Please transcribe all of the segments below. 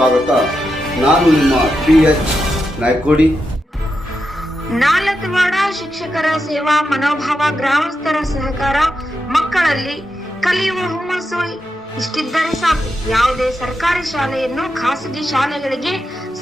ಸ್ವಾಗತ. ನಾನು ನಿಮ್ಮ ಪಿ ಎಚ್ ನಾಯ್ಕೋಡಿ. ನಾಲತ್ವಾಡ ಶಿಕ್ಷಕರ ಸೇವಾ ಮನೋಭಾವ ಗ್ರಾಮಸ್ಥರ ಸಹಕಾರ ಮಕ್ಕಳಲ್ಲಿ ಕಲಿಯುವ ಹುಮ್ಮಸ್ಸು ಇಷ್ಟಿದ್ದರೆ ಸಾಕು. ಯಾವುದೇ ಸರ್ಕಾರಿ ಶಾಲೆಯನ್ನು ಖಾಸಗಿ ಶಾಲೆಗಳಿಗೆ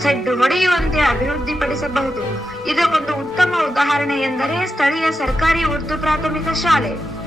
ಸೆಡ್ಡು ಹೊಡೆಯುವಂತೆ ಅಭಿವೃದ್ಧಿಪಡಿಸಬಹುದು. ಇದಕ್ಕೊಂದು ಉತ್ತಮ ಉದಾಹರಣೆ ಎಂದರೆ ಸ್ಥಳೀಯ ಸರ್ಕಾರಿ ಉರ್ದು ಪ್ರಾಥಮಿಕ ಶಾಲೆ.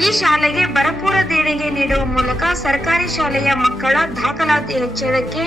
ಈ ಶಾಲೆಗೆ ಭರಪೂರ ದೇಣಿಗೆ ನೀಡುವ ಮೂಲಕ ಸರ್ಕಾರಿ ಶಾಲೆಯ ಮಕ್ಕಳ ದಾಖಲಾತಿ ಹೆಚ್ಚಳಕ್ಕೆ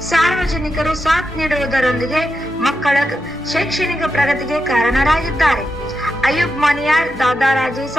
ಸಾರ್ವಜನಿಕರು ಸಾಥ್ ನೀಡುವುದರೊಂದಿಗೆ ಮಕ್ಕಳ ಶೈಕ್ಷಣಿಕ ಪ್ರಗತಿಗೆ ಕಾರಣರಾಗಿದ್ದಾರೆ. ಅಯೂಬ್ ಮನಿಯಾರ್ ದಾದಾ ರಾಜೇಸ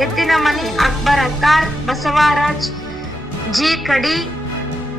ಎತ್ತಿನ ಮನಿ ಅಕ್ಬರ್ ಅತ್ತಾರ್, ಬಸವರಾಜ್, ಜಿ ಕಡಿ,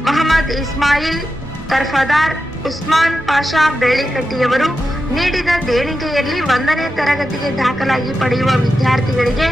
ಮೊಹಮ್ಮದ್ ಇಸ್ಮಾಯಿಲ್, ತರ್ಫದಾರ್, ಉಸ್ಮಾನ್ ಪಾಷಾ ಬೆಳ್ಳಿಕಟ್ಟಿಯವರು ನೀಡಿದ ದೇಣಿಗೆಯಲ್ಲಿ ಒಂದನೇ ತರಗತಿಗೆ ದಾಖಲಾಗಿ ಪಡೆಯುವ ವಿದ್ಯಾರ್ಥಿಗಳಿಗೆ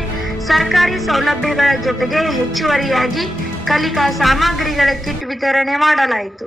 ಸರ್ಕಾರಿ ಸೌಲಭ್ಯಗಳ ಜೊತೆಗೆ ಹೆಚ್ಚುವರಿಯಾಗಿ ಕಲಿಕಾ ಸಾಮಗ್ರಿಗಳ ಕಿಟ್ ವಿತರಣೆ ಮಾಡಲಾಯಿತು.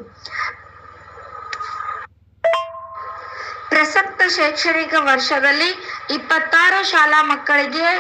ಪ್ರಸಕ್ತ ಶೈಕ್ಷಣಿಕ ವರ್ಷದಲ್ಲಿ ಇಪ್ಪತ್ತಾರು ಶಾಲಾ ಮಕ್ಕಳಿಗೆ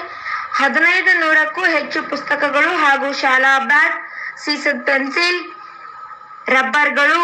ಹದಿನೈದು ನೂರಕ್ಕೂ ಹೆಚ್ಚು ಪುಸ್ತಕಗಳು ಹಾಗೂ ಶಾಲಾ ಬ್ಯಾಗ್, ಸೀಸದ್ ಪೆನ್ಸಿಲ್, ರಬ್ಬರ್ಗಳು,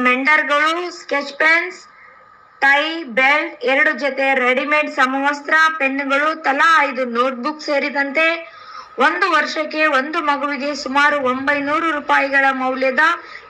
ಮೆಂಡರ್ಗಳು, ಸ್ಕೆಚ್ ಪೆನ್ಸ್ ಟೈ ಬೆಲ್ಟ್ ಎರಡು ಜೊತೆ ರೆಡಿಮೇಡ್ ಸಮವಸ್ತ್ರ, ಪೆನ್ನುಗಳು, ತಲಾ ಐದು ನೋಟ್ಬುಕ್ ಸೇರಿದಂತೆ ಒಂದು ವರ್ಷಕ್ಕೆ ಒಂದು ಮಗುವಿಗೆ ಸುಮಾರು ಒಂಬೈನೂರು ರೂಪಾಯಿಗಳ ಮೌಲ್ಯದ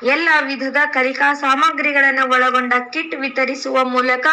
ಎಲ್ಲ ವಿಧದ ಕಲಿಕಾ ಸಾಮಗ್ರಿಗಳನ್ನು ಒಳಗೊಂಡ ಕಿಟ್ ವಿತರಿಸುವ ಮೂಲಕ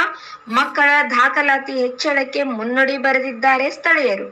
ಮಕ್ಕಳ ದಾಖಲಾತಿ ಹೆಚ್ಚಳಕ್ಕೆ ಮುನ್ನುಡಿ ಬರೆದಿದ್ದಾರೆ ಸ್ಥಳೀಯರು.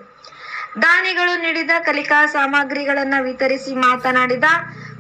ದಾನಿಗಳು ನೀಡಿದ ಕಲಿಕಾ ಸಾಮಗ್ರಿಗಳನ್ನು ವಿತರಿಸಿ ಮಾತನಾಡಿದ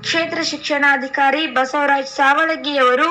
ಕ್ಷೇತ್ರ ಶಿಕ್ಷಣಾಧಿಕಾರಿ ಬಸವರಾಜ್ ಸಾವಳಗಿಯವರು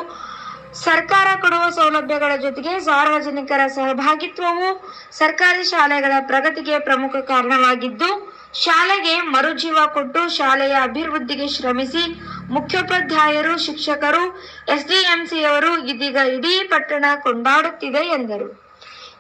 ಸರ್ಕಾರ ಕೊಡುವ ಸೌಲಭ್ಯಗಳ ಜೊತೆಗೆ ಸಾರ್ವಜನಿಕರ ಸಹಭಾಗಿತ್ವವು ಸರ್ಕಾರಿ ಶಾಲೆಗಳ ಪ್ರಗತಿಗೆ ಪ್ರಮುಖ ಕಾರಣವಾಗಿದ್ದು, ಶಾಲೆಗೆ ಮರುಜೀವ ಕೊಟ್ಟು ಶಾಲೆಯ ಅಭಿವೃದ್ಧಿಗೆ ಶ್ರಮಿಸಿ ಮುಖ್ಯೋಪಾಧ್ಯಾಯರು, ಶಿಕ್ಷಕರು, ಎಸ್ಡಿಎಂಸಿಯವರು ಇದೀಗ ಇಡೀ ಪಟ್ಟಣ ಕೊಂಡಾಡುತ್ತಿದೆ ಎಂದರು.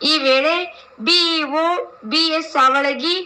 ಈ ವೇಳೆ ಬಿಇಒ ಬಿಎಸ್ ಸಾವಳಗಿ,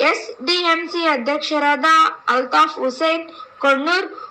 ಎಸ್ಡಿಎಂಸಿ ಅಧ್ಯಕ್ಷರಾದ ಅಲ್ತಾಫ್ ಹುಸೇನ್, ಕೊಣ್ಣೂರ್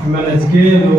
ಆಮೇಲೆ ಸ್ಕೇಲು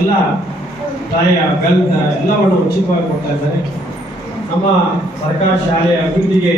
ಎಲ್ಲ ತಾಯಿಯ ಬೆಲ್ತ ಎಲ್ಲವನ್ನು ಉಚಿತವಾಗಿ ಕೊಡ್ತಾ ಇದ್ದಾರೆ. ನಮ್ಮ ಸರ್ಕಾರಿ ಶಾಲೆಯ ಅಭಿವೃದ್ಧಿಗೆ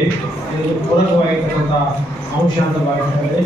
ಇದು ಪೂರಕವಾಗಿರ್ತಕ್ಕಂಥ ಅಂಶ ಅಂತ ಭಾವಿಸ್ತಾರೆ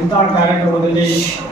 ಇಂತಹ ಕಾರ್ಯಕ್ರಮದಲ್ಲಿ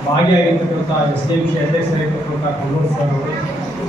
ಭಾಗಿಯಾಗಿರ್ತಕ್ಕಂಥ ಎಸ್ ಡಿ ಎಂ ಸಿ ಅಧ್ಯಕ್ಷರಾಗಿರ್ತಕ್ಕಂಥ ಕಣ್ಣೂರು ಸರ್ ಅವರು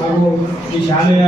ಹಾಗೂ ಈ ಶಾಲೆಯ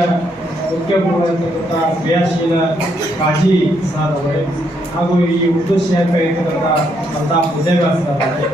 ಮುಖ್ಯ ಗುರುವಾಗಿರ್ತಕ್ಕಂಥ ಕ್ರಿಯಾಶೀಲ ಕಾಜಿ ಸರ್ ಅವರೇ ಹಾಗೂ ಈ ಉರ್ದು ಶಾಖ ಇರ್ತಕ್ಕಂಥ ಅಲ್ತಾಫ್ ವಿದ್ಯಾಭ್ಯಾಸ ಸರ್ ಅವರೇ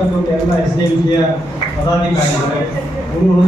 ಹಾಗೂ ಎಲ್ಲ ಎಸ್ ಡಿ ಸಿಯ ಪದಾಧಿಕಾರಿಗಳೇ ಗುರು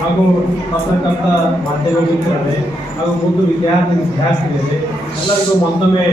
ಹಾಗೂ ಪತ್ರಕರ್ತ ಮಾಧ್ಯಮ ಮಿತ್ರರೇ ಹಾಗೂ ಮುದ್ದು ವಿದ್ಯಾರ್ಥಿ ವಿದ್ಯಾರ್ಥಿಗಳೇ, ಎಲ್ಲರಿಗೂ ಮತ್ತೊಮ್ಮೆ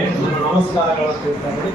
ನಮಸ್ಕಾರಗಳನ್ನು ತಿಳಿಸ್ತಾರೆ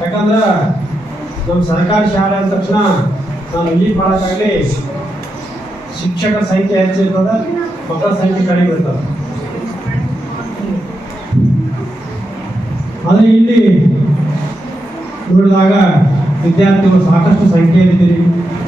ಯಾಕಂದ್ರೆ, ನಮ್ಮ ಸರ್ಕಾರಿ ಶಾಲೆ ಅಂದ ತಕ್ಷಣ ನಾನು ಇಲ್ಲಿ ಮಾಡೋಕ್ಕಾಗಲಿ ಶಿಕ್ಷಕರ ಸಂಖ್ಯೆ ಹೆಚ್ಚಿರ್ತದ ಮಕ್ಕಳ ಸಂಖ್ಯೆ ಕಡಿಮೆ ಇರ್ತದ ಆದರೆ ಇಲ್ಲಿ ನೋಡಿದಾಗ ವಿದ್ಯಾರ್ಥಿಗಳು ಸಾಕಷ್ಟು ಸಂಖ್ಯೆಯಲ್ಲಿದ್ದೀರಿ,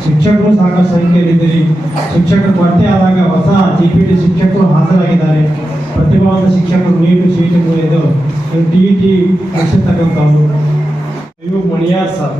ಶಿಕ್ಷಕರು ಸಾಕಷ್ಟು ಸಂಖ್ಯೆಯಲ್ಲಿದ್ದೀರಿ, ಶಿಕ್ಷಕರು ಕೊರತೆ ಆದಾಗ ಹೊಸ ಜಿ ಪಿ ಟಿ ಶಿಕ್ಷಕರು ಹಾಜರಾಗಿದ್ದಾರೆ. ಪ್ರತಿಭಾವಂತ ಶಿಕ್ಷಕರು ನೀಟು ಸೀಟು ಇದು ಟಿ ಟಿ ಮುಗಿಸಿರ್ತಕ್ಕಂಥವ್ರು ಇವು ಮಣಿಯಾರ್ ಸರ್,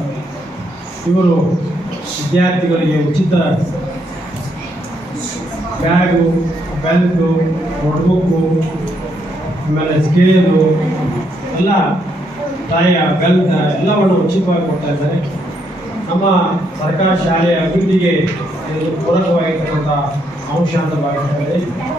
ಇವರು ವಿದ್ಯಾರ್ಥಿಗಳಿಗೆ ಉಚಿತ ಬ್ಯಾಗು, ಬೆಲ್ಟು, ನೋಟ್ಬುಕ್ಕು, ಆಮೇಲೆ ಸ್ಕೇಲು, ಎಲ್ಲ ತಾಯಿಯ ಬೆಲ್ತ ಎಲ್ಲವನ್ನು ಉಚಿತವಾಗಿ ಕೊಡ್ತಾ ಇದ್ದಾರೆ. ನಮ್ಮ ಸರ್ಕಾರಿ ಶಾಲೆಯ ಅಭಿವೃದ್ಧಿಗೆ ಇದು ಪೂರಕವಾಗಿರ್ತಕ್ಕಂಥ ಅಂಶ ಅಂತ ಭಾವಿಸ್ತಾರೆ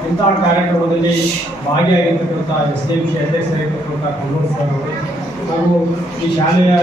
ಇಂತಹ ಕಾರ್ಯಕ್ರಮದಲ್ಲಿ ಭಾಗಿಯಾಗಿರ್ತಕ್ಕಂಥ ಎಸ್ ಡಿ ಎಂ ಸಿ ಅಧ್ಯಕ್ಷರಾಗಿರ್ತಕ್ಕಂಥ ಕಣ್ಣೂರು ಸರ್ ಅವರು ಹಾಗೂ ಈ ಶಾಲೆಯ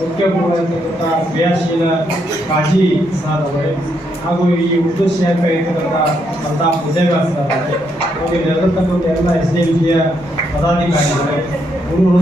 ಮುಖ್ಯ ಗುರುವಾಗಿರ್ತಕ್ಕಂಥ ಕ್ರಿಯಾಶೀಲ ಕಾಜಿ ಸರ್ ಅವರೇ, ಹಾಗೂ ಈ ಉರ್ದು ಶಾಖ ಇರ್ತಕ್ಕಂಥ ಅಲ್ತಾಫ್ ವಿದ್ಯಾಭ್ಯಾಸ ಸರ್ ಅವರೇ, ಹಾಗೂ ಇಲ್ಲಿರತಕ್ಕಂಥ ಎಲ್ಲ ಎಸ್ ಡಿ ಸಿಯ ಪದಾಧಿಕಾರಿಗಳೇ, ಗುರು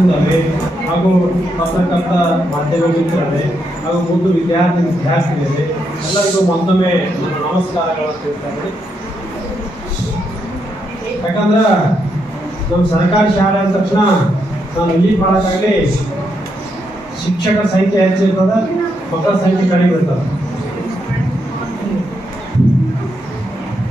ಹಾಗೂ ಬರ್ತಕ್ಕಂಥ ಮಾಧ್ಯಮ ಮಿತ್ರರೇ, ಹಾಗೂ ಮುದ್ದು ವಿದ್ಯಾರ್ಥಿ ವಿದ್ಯಾರ್ಥಿಗಳೇ ಎಲ್ಲರಿಗೂ ಮತ್ತೊಮ್ಮೆ ನಮಸ್ಕಾರಗಳನ್ನು ತಿಳಿಸ್ತಾರೆ ಯಾಕಂದ್ರೆ, ನಮ್ಮ ಸರ್ಕಾರಿ ಶಾಲೆ ಅಂದ ತಕ್ಷಣ ನಾನು ಲೀವ್ ಮಾಡೋಕ್ಕಾಗಲಿ ಶಿಕ್ಷಕರ ಸಂಖ್ಯೆ ಹೆಚ್ಚಿರ್ತದೆ ಮಕ್ಕಳ ಸಂಖ್ಯೆ ಕಡಿಮೆ ಇರ್ತದೆ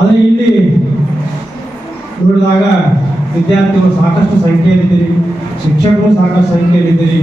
ಆದರೆ ಇಲ್ಲಿ ನೋಡಿದಾಗ ವಿದ್ಯಾರ್ಥಿಗಳು ಸಾಕಷ್ಟು ಸಂಖ್ಯೆಯಲ್ಲಿದ್ದೀರಿ, ಶಿಕ್ಷಕರು ಸಾಕಷ್ಟು ಸಂಖ್ಯೆಯಲ್ಲಿದ್ದೀರಿ,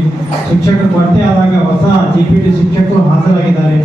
ಶಿಕ್ಷಕರು ಕೊರತೆ ಆದಾಗ ಹೊಸ ಜಿ ಪಿ ಟಿ ಶಿಕ್ಷಕರು ಹಾಜರಾಗಿದ್ದಾರೆ.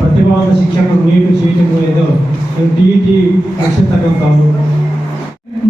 ಪ್ರತಿಭಾವಂತ ಶಿಕ್ಷಕರು ನೀಟು ಸೀಟು ಇದು. ಟಿ ಇ ಟಿ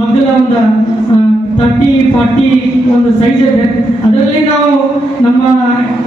ಮಗ್ಗಲ ಒಂದು ತರ್ಟಿ ಫಾರ್ಟಿ ಒಂದು ಸೈಜ್ ಇದೆ. ಅದರಲ್ಲಿ ನಾವು ನಮ್ಮ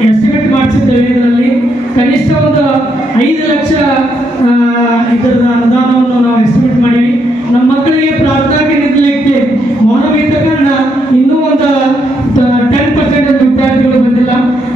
ಎಸ್ಟಿಮೇಟ್ ಮಾಡಿಸಿದ್ದೇವೆ ಇದರಲ್ಲಿ. ಕನಿಷ್ಠ ಒಂದು ಐದು ಲಕ್ಷ ಇದರ ಅನುದಾನವನ್ನು ನಾವು ಎಸ್ಟಿಮೇಟ್ ಮಾಡಿ ನಮ್ಮ ಮಕ್ಕಳಿಗೆ ಪ್ರಾರ್ಥನೆ ನಿಲ್ಲಕ್ಕೆ ಮೌನವಿದ್ದ ಕಾರಣ ಇನ್ನೂ ಒಂದು ಟೆನ್ ಪರ್ಸೆಂಟೇಜ್ ವಿದ್ಯಾರ್ಥಿಗಳು ಬಂದಿಲ್ಲ.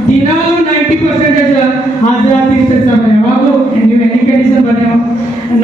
ದಿನಾಲೂ ನೈಂಟಿ ಪರ್ಸೆಂಟೇಜ್ ಹಾಜರಾತಿ ಇರ್ತದೆ ಯಾವಾಗಲೂ ನೀವು ಎನಿ ಕಂಡೀಷನ್ ಬನ್ನಿ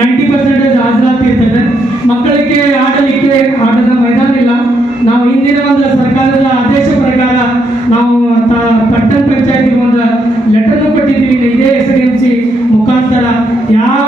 ನೈಂಟಿ ಪರ್ಸೆಂಟೇಜ್ ಹಾಜರಾತಿ ಇರ್ತದೆ. ಮಕ್ಕಳಿಗೆ ಆಡಲಿಕ್ಕೆ, ಆಟದ ನಾವು ಹಿಂದಿನ ಒಂದು ಸರ್ಕಾರದ ಆದೇಶ ಪ್ರಕಾರ ನಾವು ಪಟ್ಟಣ ಪಂಚಾಯತಿಗೆ ಒಂದು ಲೆಟರ್ ಕೊಟ್ಟಿದ್ದೀವಿ. ಇದೇ ಎಸ್ ಡಿ ಎಂ ಸಿ ಮುಖಾಂತರ. ಯಾವ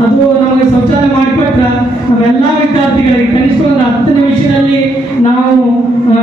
ಅದು ನಮಗೆ ಶೌಚಾಲಯ ಮಾಡಿಕೊಟ್ರ ನಾವೆಲ್ಲ ವಿದ್ಯಾರ್ಥಿಗಳಿಗೆ ಕನಿಷ್ಠ ಒಂದು ಹತ್ತು ನಿಮಿಷದಲ್ಲಿ ನಾವು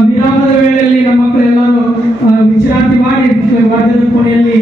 ವಿರಾಮದ ವೇಳೆಯಲ್ಲಿ ನಮ್ಮ ಮಕ್ಕಳು ಎಲ್ಲರೂ ಆ, ವಿಶ್ರಾಂತಿ ಮಾಡಿ ವರ್ಗದ ಕೋಣೆಯಲ್ಲಿ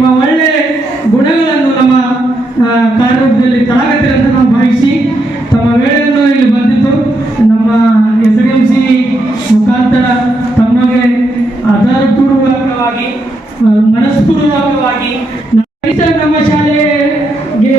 ನಿಮ್ಮ ಒಳ್ಳೆ ಗುಣಗಳನ್ನು ನಮ್ಮ ಕಾರ್ಯದಲ್ಲಿ ಕಾರ್ಯರೂಪದಲ್ಲಿ ತರಾಗತ್ತೆ ಅಂತ ನಾವು ಭಾವಿಸಿ ತಮ್ಮ ವೇಳೆಯನ್ನು ಇಲ್ಲಿ ಬಂದಿದ್ದು ನಮ್ಮ ಎಸ್ ಡಿ ಎಂ ಸಿ ಮುಖಾಂತರ ತಮಗೆ ಆಧಾರಪೂರ್ವಕವಾಗಿ ಆ, ಮನಸ್ಪೂರ್ವಕವಾಗಿ ಕನಿಷ್ಠ ನಮ್ಮ ಶಾಲೆಗೆ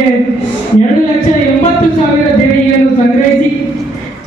ಎರಡು ಲಕ್ಷ ಎಂಬತ್ತು ಸಾವಿರ ದೇಣಿಗೆಯನ್ನು ಸಂಗ್ರಹಿಸಿ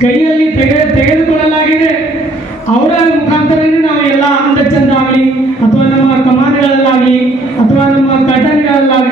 ಕೈಯಲ್ಲಿ ತೆಗೆ ತೆಗೆದುಕೊಳ್ಳಲಾಗಿದೆ ಅವರ ಮುಖಾಂತರನೇ ನಾವು ಎಲ್ಲ ಅಂದ ಚಂದ ಆಗಲಿ ಅಥವಾ ನಮ್ಮ ಕಮಾನುಗಳಲ್ಲಾಗಲಿ ಅಥವಾ ನಮ್ಮ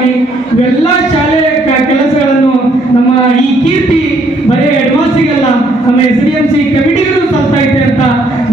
ಕಟನ್ಗಳಲ್ಲಾಗಲಿ ಇವೆಲ್ಲ ಶಾಲೆ ಕ- ಕೆಲಸಗಳನ್ನು ನಮ್ಮ ಈ ಕೀರ್ತಿ ಬರೀ ಹೆಡ್ಮಾಸ್ಟಿಗಲ್ಲ ನಮ್ಮ ಎಸ್ ಡಿ ಎಂ ಸಿ ಕಮಿಟಿಗೂ ಸಲ್ತಾ ಇದೆ ಅಂತ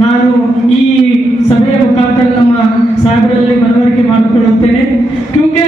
ನಾನು ಈ ಸಭೆಯ ಮುಖಾಂತರ ನಮ್ಮ ಸಾಹೇಬರಲ್ಲಿ ಮನವರಿಕೆ ಮಾಡಿಕೊಳ್ಳುತ್ತೇನೆ क्योंकि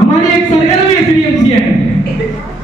हमारी एक सरगर्म एस डी एम सी है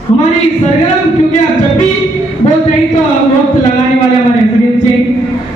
हमारी सरगर्म क्योंकि आप जब भी बोलते हैं तो वक्त लगाने वाले हमारे एस से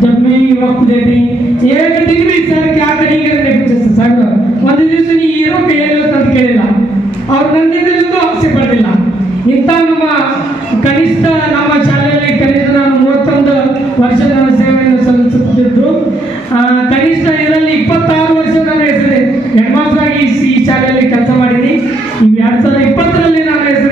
जब भी वक्त देते हैं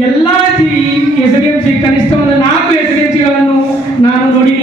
ಎಲ್ಲ ಎಸ್ ಡಿ ಎಂ ಸಿ ಕನಿಷ್ಠ ಒಂದು ನಾಲ್ಕು ಎಸ್ ಡಿ ಎಂ ಸಿಗಳನ್ನು ನಾನು ನೋಡಿ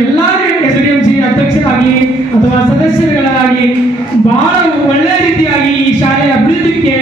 ಎಲ್ಲ ಎಸ್ ಡಿ ಎಂ ಸಿ ಅಧ್ಯಕ್ಷರಾಗಿ ಅಥವಾ ಸದಸ್ಯರುಗಳಾಗಿ ಬಹಳ ಒಳ್ಳೆಯ ರೀತಿಯಾಗಿ ಈ ಶಾಲೆಯ ಅಭಿವೃದ್ಧಿಗೆ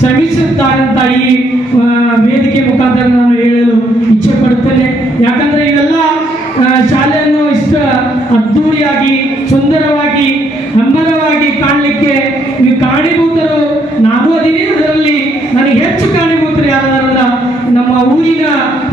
ಶ್ರಮಿಸುತ್ತಾರಂತ ಈ ವೇದಿಕೆ ಮುಖಾಂತರ ನಾನು ಹೇಳಲು ಇಚ್ಛೆ ಪಡುತ್ತೇನೆ ಯಾಕಂದ್ರೆ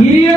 ಊರಿನ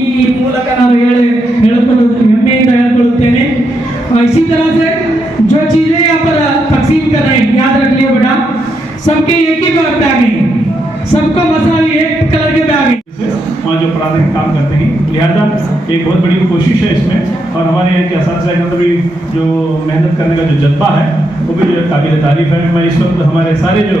कलर के काम करते हैं। लिहाजा एक बहुत बड़ी कोशिश है इसमें और हमारे यहाँ के इस भी जो मेहनत करने का जो जज्बा है, वो भी जो काबिल तारीफ़ है। मैं इस वक्त हमारे सारे जो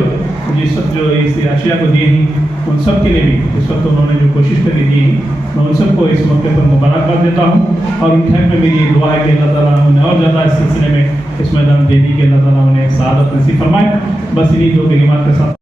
जिस वक्त जो इस आशिया को दिए हैं, उन सब के लिए भी इस वक्त उन्होंने जो कोशिश करके दी है, मैं उन सबको इस मौके पर मुबारकबाद देता हूँ और उनके में मेरी ये दुआ है कि अल्लाह ताला उन्हें और ज़्यादा इस सिलसिले में इस मैदान देने की अल्लाह ताला उन्हें सआदत नसीब फरमाए। बस इन्हीं दो कलिमात के साथ।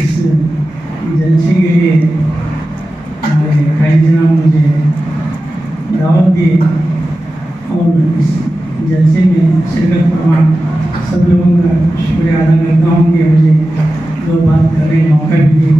इस जलसे के लिए हमारे खाई जनाब मुझे दावत दिए और इस जलसे में शिरकत फरमा। सब लोगों का शुक्रिया अदा करता हूँ कि मुझे दो बात करने का मौका भी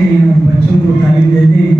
आते बच्चों को तालीम देते हैं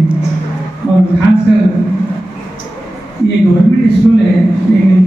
और खासकर ये गवर्नमेंट स्कूल है, लेकिन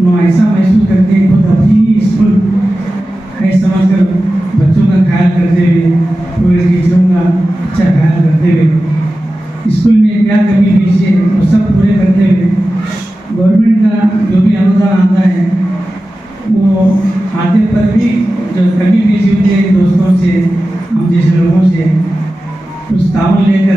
वो ऐसा महसूस करते हैं, खुद अपनी ही स्कूल है, समझकर बच्चों का ख्याल करते हुए, पूरे टीचरों का अच्छा ख्याल करते हुए। स्कूल में क्या कमी पेशी है, वो सब पूरे करते हुए। गवर्नमेंट का जो भी अनुदान आता है, वो आते पर भी जो कमी पेशी होती है दोस्तों से, हम जैसे लोगों से తాము లేక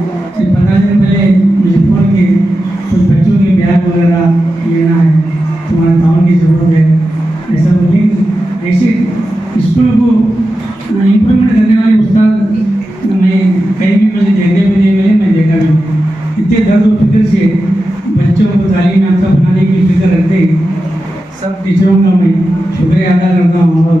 टीचरों का मैं शुक्रिया अदा करता हूँ और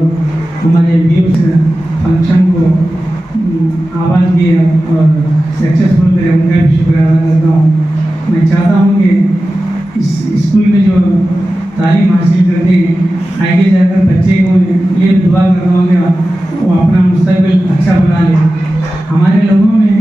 हमारे व्यूज़ फ़ंक्शन को आवाज़ दिए और सक्सेसफुल करे उनका भी शुक्रिया अदा करता हूँ। मैं चाहता हूँ कि इस स्कूल में जो तालीम हासिल करते हैं आगे जाकर बच्चे को लिए दुआ करता हूँ कि वो अपना मुस्तबिल अच्छा बना ले। हमारे लोगों में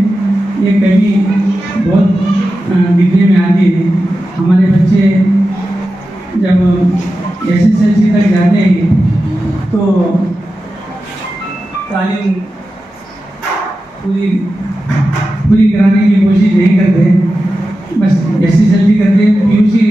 ये कमी बहुत दिखने में आती है। हमारे बच्चे जब एस एस एल सी तक जाते हैं तो तालीम पूरी पूरी कराने की कोशिश नहीं करते। बस एस एस एल सी करते पी यू सी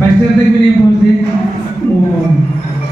फ़र्स्ट तक भी नहीं पहुँचते। वो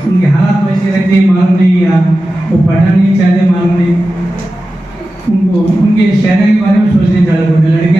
उनके हालात वैसे रहते हैं, मालूम नहीं या वो पढ़ना नहीं चाहते, मालूम नहीं। उनको उनके शायरी के बारे में सोचने चालू करते हैं। लड़कियाँ हैं तो लड़की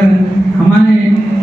हमारे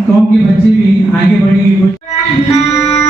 कौम के बच्चे भी आगे बढ़ेंगे।